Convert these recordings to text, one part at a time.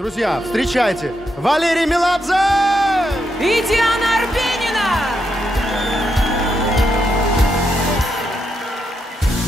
Друзья, встречайте, Валерий Меладзе! И Диана Арбенина!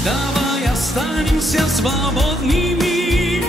Давай останемся свободными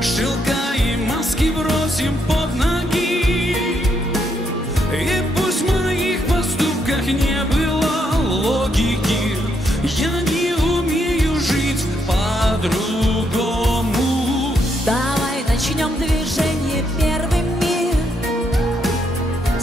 Шелка и маски бросим под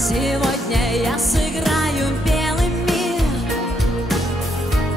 Сегодня я сыграю белый мир,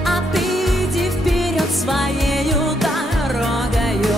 а ты иди вперед своею дорогою.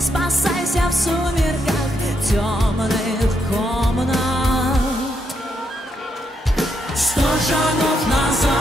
Спасайся в сумерках темных комнат. Сто шагов назад,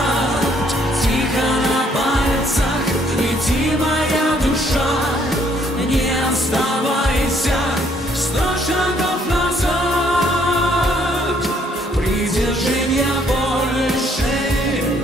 придержи меня больше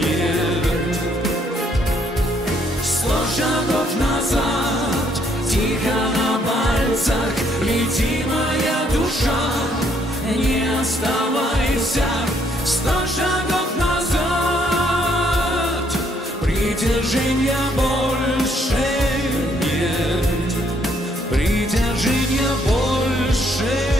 нет. Сто шагов назад, тихо на пальцах Лети, моя душа, не оставайся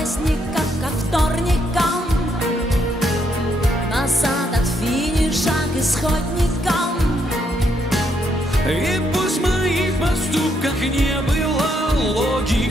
Назад от праздника ко вторникам Назад от финиша к исходникам. И пусть в моих поступках не было логики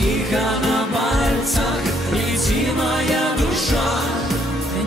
тихо на пальцах Лети, моя душа,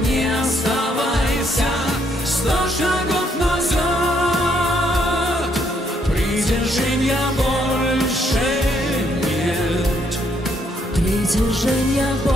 не оставайся Сто шагов назад, притяжения больше нет. Притяжения больше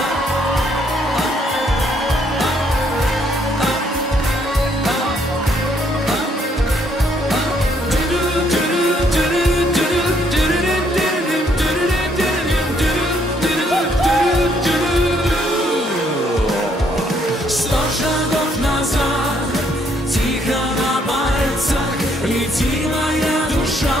Лети, моя душа,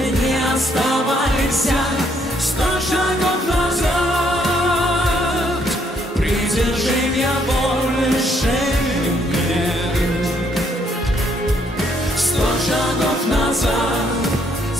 не оставайся. Сто шагов назад, притяжения больше. Нет Сто шагов назад,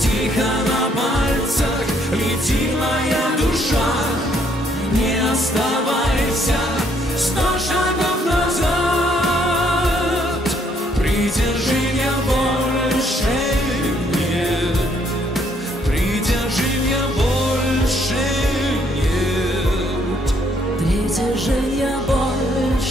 тихо на пальцах Лети, моя душа, не оставайся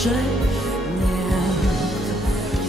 больше нет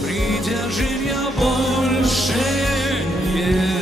Притяжения больше нет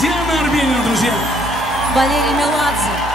Диана Арбенина, друзья! Валерий Меладзе